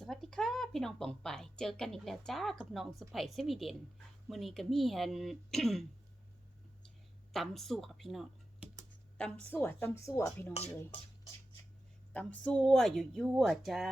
สวัสดีค่ะพี่น้องป่องไปายเจอกันอีกแล้วจ้ากับน้องสไปซ์สวีเดนมื้อนี้ก็มีอันตำสั่วพี่น้องตำสั่วตำสั่วพี่น้องเลยตำสั่วอยู่ยั่วจ้า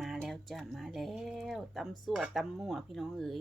มาแล้วจ้ามาแล้วตำสั่วตำมั่วพี่น้องเอ้ย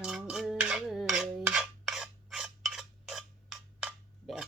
น้องเอ้ยแบบ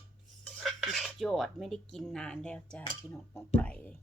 สุด ยอดไม่ได้กินนานแล้วจ้าพี่น้องปองไปเลย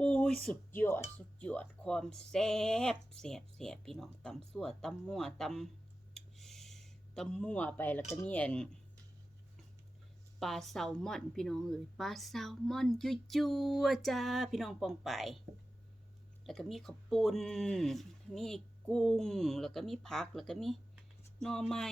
อุ้ยสุดยอดสุดยอดความแซ่บแซ่บแซ่บพี่น้องตำสั่วตำมั่วตำตำมั่วไปแล้วก็มีอันปลาแซลมอน พี่น้องเอ้ยปลาแซลมอนยั่ๆจ้าพี่น้องปองไป แล้วก็มีขปุนมีกุ้ง แล้วก็มีผักแล้วก็มีหน่อไม้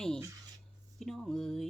พี่น้องเอ้ย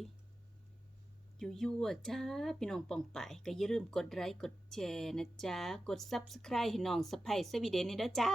ยั่วจ้าพี่น้องปองไปก็อย่าลืมกดไลค์กดแชร์นะจ๊ะกด Subscribe ให้น้องสไปซ์สวีเดนนี่นะจ้า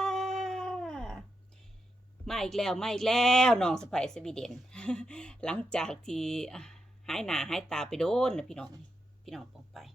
มาอีกแล้วมาอีกแล้วน้องสไปซ์สวีเดน หลังจากที่หายหน้าหายตาไปโดนนะพี่น้องพี่น้องปองไปาย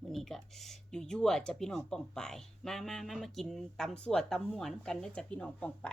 มื้อนี้ก็อยู่ยั่วจะพี่น้องปองไปมามามามากินตำสั่วตำหมวนำกันนะจ๊ะพี่น้องปองไป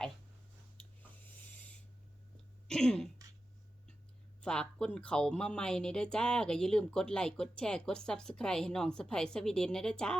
ฝากก้นเขามาใหม่ในเด้อจ้า ก็อย่าลืมกดไลค์กดแชร์กดซับสไครต์ให้น้องสไปซ์สวีเดนในเด้อจ้า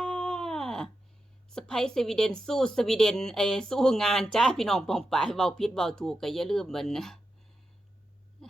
สไปซ์สวีเดนสู้สวีเดนเอสู้งานจ้าพี่น้องปองปายเว้าผิดเว้าถูกก็อย่าลืมมันนะ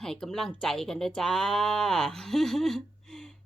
ให้กำลังใจกันเด้อจ้า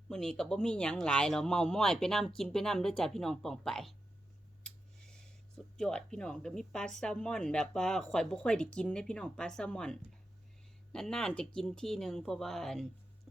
มื้อนี้ก็บ่มีหยังหลายหรอเมาม้อยไปน้ำกินไปน้ำเด้อจ้าพี่น้องปองไปายสุดยอดพี่น้องเดี๋ยวมีปลาแซลมอน แบบว่าข่อยบ่ค่อยได้กินเด้พี่น้องปลาแซลมอน นานๆจะกินที่หนึ่งเพราะว่า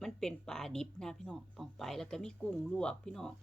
มันเป็นปลาดิบนะพี่น้องปองไปแล้วก็มีกุ้งลวกพี่น้อง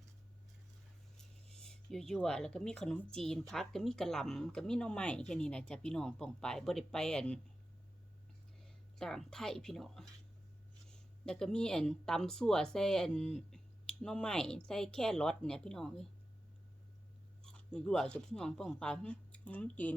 ยั่วๆแล้วก็มีขนมจีนพักก็มีกระหล่ำก็มีน่อไม้แค่นี้นะจ้ะพี่น้องปองไปบ่ได้ไปอันต่างไทยพี่น้องแล้วก็มีอันตำสั่วใส่อันน่อไม้ใส่แค่รสเนี่ยพี่น้องยั่วๆจะพี่น้องปองไปขนมจีน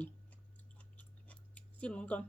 ซิมมันก่อน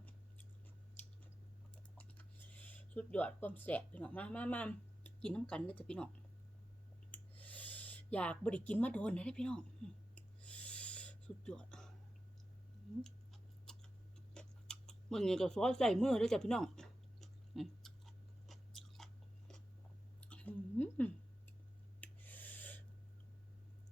สุดยอดความแสบพี่น้องมามามากินน้ำกันเด้อจ้ะพี่น้องอยากบริกินมาโดนนะเด้พี่น้องสุดยอดมันนี่ก็ซอสใส่มือเด้จ้ะพี่น้องอืมอืม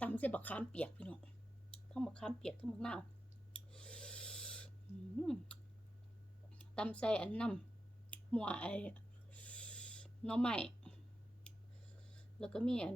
ตำใส่บักขามเปียกพี่น้องทั้งบักขามเปียกทั้งบักนาวอืมตำใส่อันน้ำ หมวไอ้น้องใหม่ แล้วก็มีอัน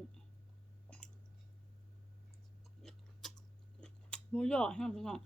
หมูยอให้พี่น้อง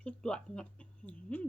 ชุดยอดเนาะอืม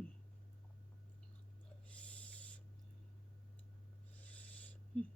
อืม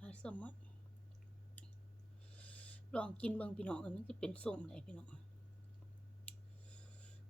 ปลาแซลมอน ลองกินเบิ่งพี่น้องเอ้ยมันจะเป็นทรงไหนพี่น้อง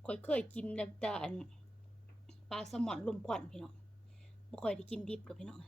ค่อยเคยกินแต่อันปลาแซลมอนลมควันพี่น้องบ่ค่อยได้กินดิบกับพี่น้อง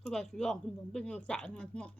ก็ว่าสิลองกินเบิ่งเป็นรสชาติมันพี่น้อง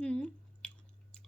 อืม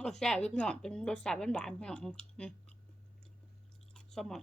รสชาติพี่น้องเป็นรสชาติหวานๆพี่น้องอืม สมอง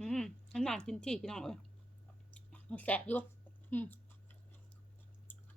อืมนานกินที่พี่น้องเอ้ยมันแสบอยู่อืม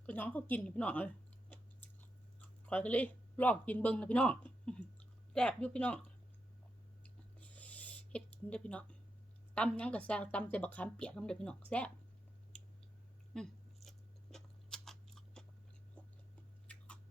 พี่น้องเขากินพี่น้องเอ้ยคอยกันเลยลองกินเบิ้งนะพี่น้องแสบอยู่พี่น้องเฮ็ดกินเด้อพี่น้องตำยังกับแซ่บตำใส่บักขามเปียกน้ำเด้อพี่น้องแซ่บ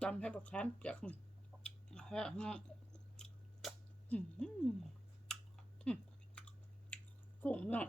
ตำให้บักขามเปียกอืมแซ่บมาก เนาะ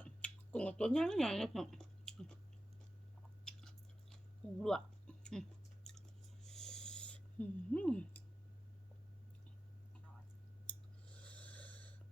กุ้งตัวใหญ่ใหญ่เลยเนาะกุ้งลวก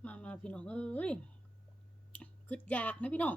มามาพี่น้องเอ้ยกึดอยากนะพี่น้อง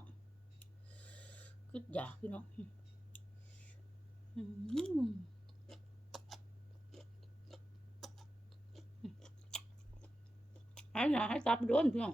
กึดอยากพี่น้องอืมหายหนาหายตับโดนพี่น้อง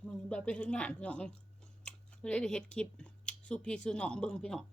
มมันแบบไปเฮ็ดงานพี่น้องเลยได้เฮ็ดคลิปสู่พี่สู่น้องเบิ่งพี่น้อง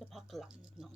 จะพักหลังพี่น้อง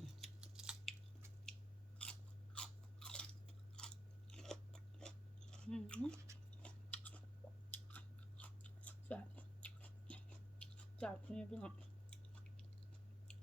จับจับนี่พี่น้อง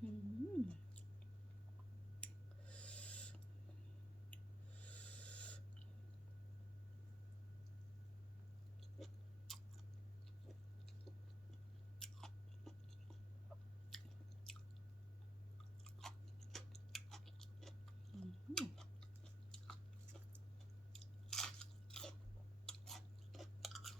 อืม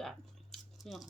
จ้ะ พี่น้อง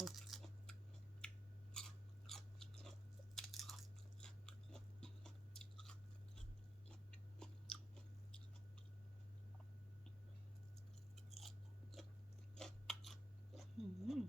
อืม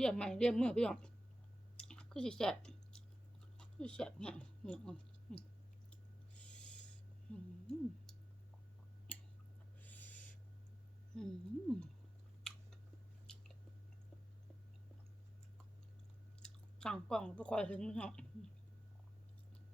เรียบใหม่เรียบเมื่อพี่น้องคือสิแซ่บคือแซ่บเนี่ยเน้องอืมอืมสั่งกล่องไปคอยเห็นพี่น้อง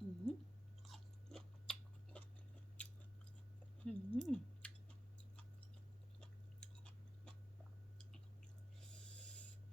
อืมอืม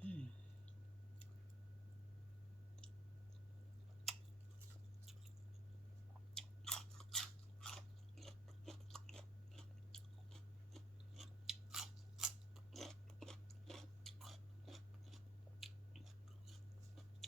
อืม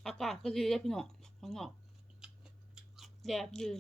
อากาศก็ดีได้พี่น้องข้างนอกแดดยืน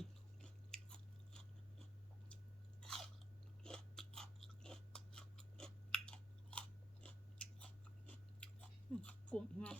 อืมกุ้งมาก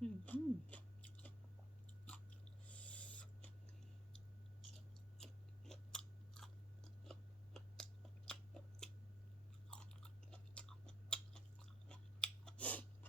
อืมอืม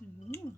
อืม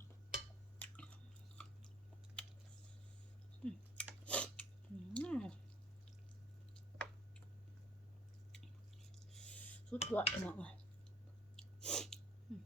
อืม สุดยอดมากเลยอืม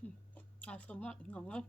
อืมอาสมอดหองเลย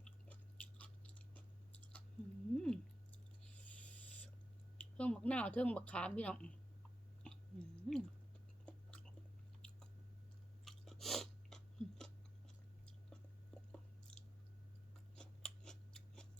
เครื่องบักหน้าวเครื่องบักขามพี่น้องอืม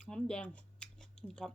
หอม แดงกับ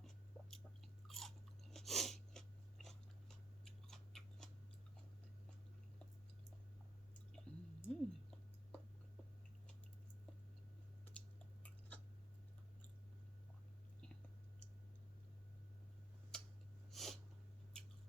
อืม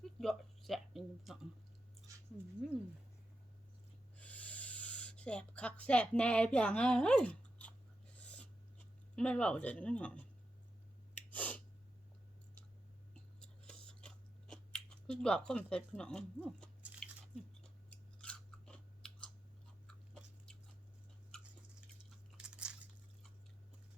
สุดยอดแซ่บจริงๆพี่น้องอืมแซ่บคักแซ่บแน่พี่น้องเอ้ยไม่เบาเดี๋ยวนี้หรอสุ ดยอดคนเผ็ดพี่น้อง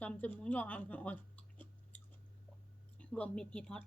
จำจะหมูยออันอ่อนรวมมิดฮิตฮอต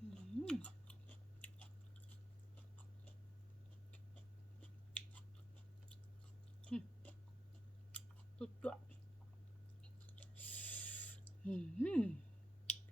อืมอืมสุดยอดอืม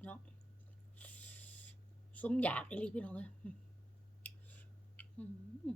เนาะสมอยากอีลีพี่น้องเลยอืม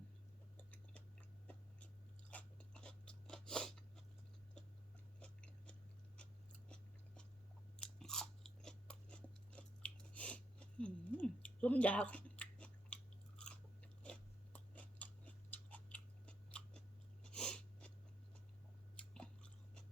อืมสมอยาก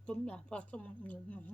ผมอยากปลาสมองหนึ่งหนึ่ง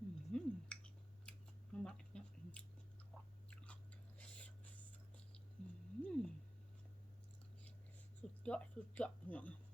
อืมน้ำมันเนี่ยอืม สุดยอด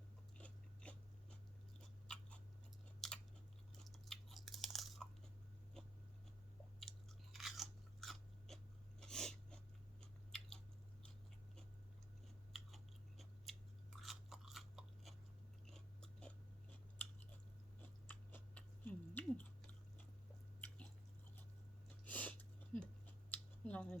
เลย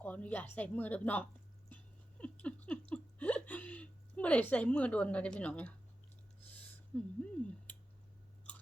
ขออนุญาตใส่มือเด้อพี่น้องเมื่อไรใส่มือโดนเลยเด้อพี่น้องเนี่ย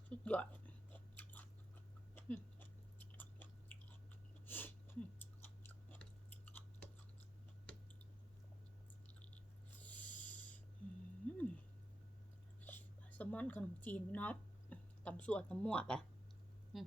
สุดยอดอืมอืมอืมปลาแซลมอนขนมจีนพี่น้อง ตำส่วนตำหมวกอะอืม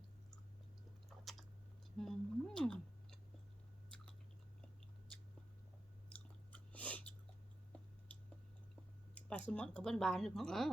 อืมปลาแซลมอนกับบ้านๆอยู่เนาะอ่า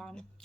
บ้านๆ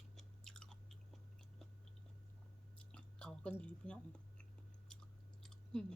เขากันดีพี่น้องอืม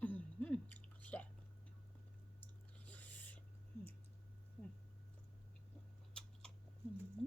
อืมอืมแซ่บอืมอืมอืม หย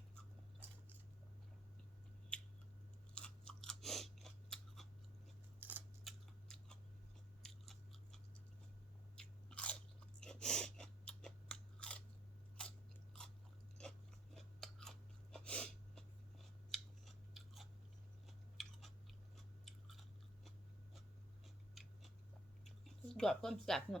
อดเพิ่มแซ่บหนู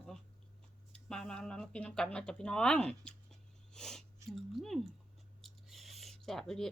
มามามามากินน้ำกันมาจากพี่น้อง อืม ซ่บเลยดิ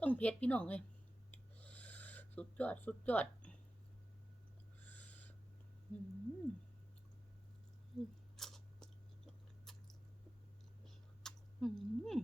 ต้องเผ็ดพี่น้องเลยสุดยอด สุดยอดอืมอืม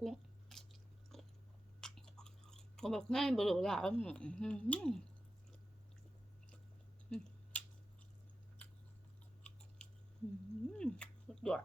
กุ้งโอ้เขาบอกง่ายเบลอแล้วอื้อหืออื้อหือสุด ยอด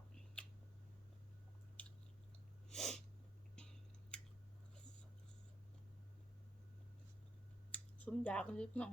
สมยากันเลยพี่น้อง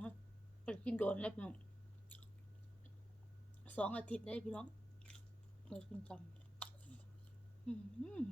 ไปกินโดนแล้วพี่น้องสองอาทิตย์ได้พี่น้องไปกินจำอืม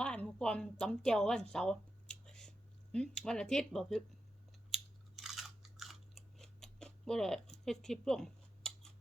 บ้านมื่อก่อนตำเจียววันเสาร์วันอาทิตย์บอกพี่บ่ได้เฮ็ดคลิปลง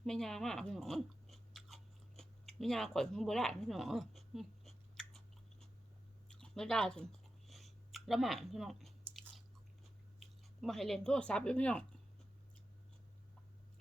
ไม่ยามากพี่น้องไม่ยาข่อยมันบ่ได้พี่น้องไม่ได้สิละหมาดพี่น้องมาให้เล่นโทรศัพท์พี่น้อง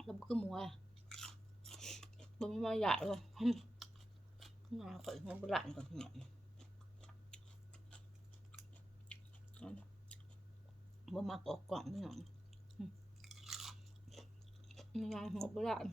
แล้วบ่คือหมัวอะบ่มีมาหยาเลยหึไม่ยาข่อยมันบ่ได้ก่อนพี่น้อง บ่มักออกกล่องไม่หยังมีงานหัวโบราณ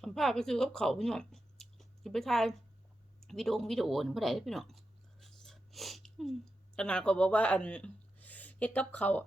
สัมภาษณ์ไปซื้อกับเขาวพี่น้องจะไปถ่ายวิดีโอวิดีโอนี่บ่ได้เด้อพี่น้องอืมขนาดก็บอกว่า อันเฮ็ดกับเขาวอะ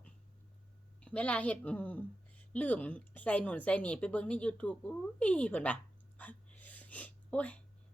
เวลาเฮ็ดอืมลืมใส่หนุนใส่นี่ไปเบิ่งใน YouTube อุ้ยเพิ่นว่าโอ้ย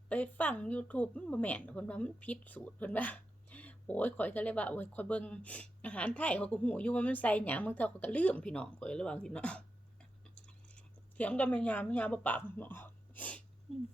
ไปฟัง YouTube มันบ่แม่นเพิ่นว่ามันผิดสูตรเพิ่นว่าโอ้ยข่อยก็เลยว่าโอ้ยข่อยเบิ่งอาหารไทยข่อยก็ฮู้อยู่ว่ามันใส่หยังบางเทื่อข่อยก็ลืมพี่น้องข่อยเลยว่าสิเนาะเถียงกันแม่ยามแม่ยามบ่ปากเนาะอืม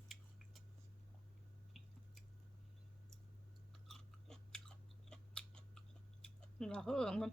นี่ล่ะเขาเอิ้นมัน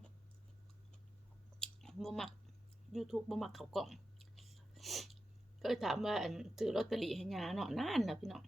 บ่มัก YouTube บ่มักเข้ากล่อง ก็ถามว่าอันซื้อลอตเตอรี่ให้ยาเนาะนานนะพี่น้อง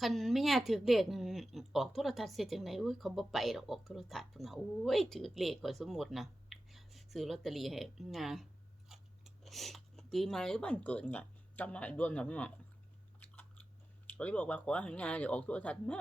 คันไม่ยาถือเลขออกโทรทัศน์เสร็จจังไดอุ้ยเขาบ่ไปดอกออกโทรทัศน์พุ่นนะโอ้ยถือเลขข่อยสมมุตินะซื้อลอตเตอรี่ให้ยานปีใหม่หรือบ้านเกิดเนี่ยจำมาดวมน่ะพี่น้องก็เลยบอกว่าขอให้ยานเดี๋ยวออกโทรทัศน์มา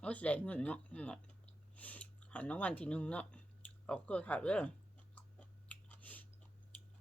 เอาแสดงเงินเนาะหันรางวัลทีหนึ่งเนาะออกโทรทัศน์เด้อ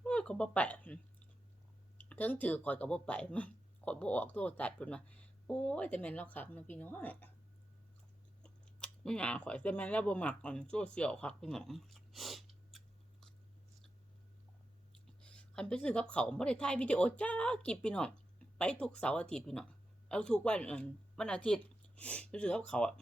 โอ้ยเขาบ่ไปถึงถือข่อยก็บ่ไปมันข่อยบ่ออกโทรศัพท์พิ่นว่า โอ้ยแต่แม่นเราคักนะพี่น้องไม่หยาข่อยแต่แมนเราบ่มักก่อันโซเชียลคักพี่น้องคันไปซื้อกับเขาวบ่ได้ถ่ายวิดีโอจ้ากิบพี่น้องไปทุกเสาร์อาทิตย์พี่น้องเอาทุกวันวันอาทิตย์ไปซื้อกับเขาวอะ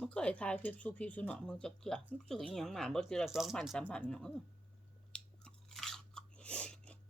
มันเคยถ่ายคลิปสูพี่สู่น้อมึงจักเทื่อมันซื้ออีหยังมาบ่ทีละ2,000 3,000เนาะ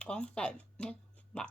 ของใส่เนี่ยบะ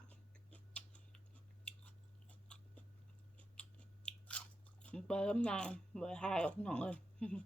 ไปกำนานไปหายออกหน่องเลยอืม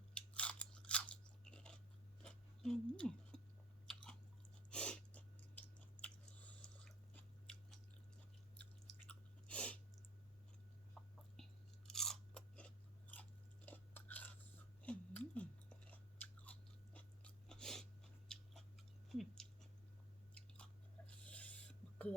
อืม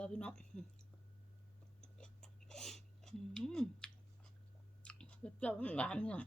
กลือพี่น้องเปรี้ยวหวานพี่น้อง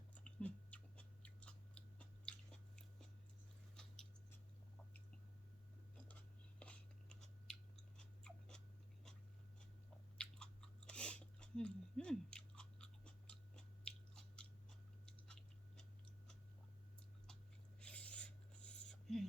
อืม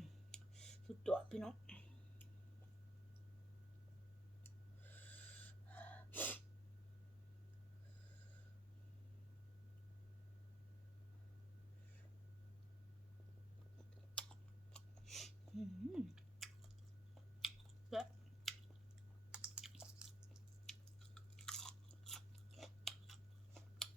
สุดยอดพี่น้อง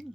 음.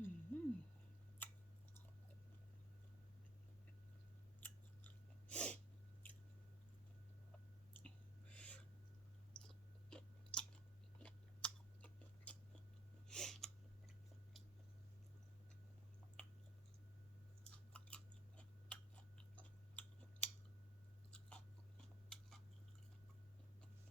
음.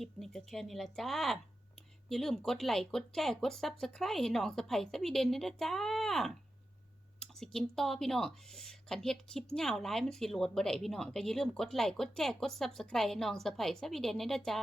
ลิปนี้ก็แค่นี้ละจ้า อย่าลืมกดไลค์กดแชร์กดซับสไครต์ให้น้องสะใภ้สวีเดนนี่นะจ้า สกินต่อพี่น้องคันเฮ็ดคลิปยาวหลายมันสิโหลดบ่ได้พี่น้องก็อย่าลืมกดไลค์กดแชร์กดซับสไครต์ให้น้องสะใภ้สวีเดนนี่นะจ้า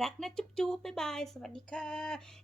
รักนะจุ๊บจุ๊บบ๊ายบาย สวัสดีค่ะ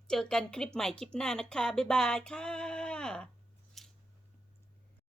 เจอกันคลิปใหม่คลิปหน้านะคะ บ๊ายบายค่ะ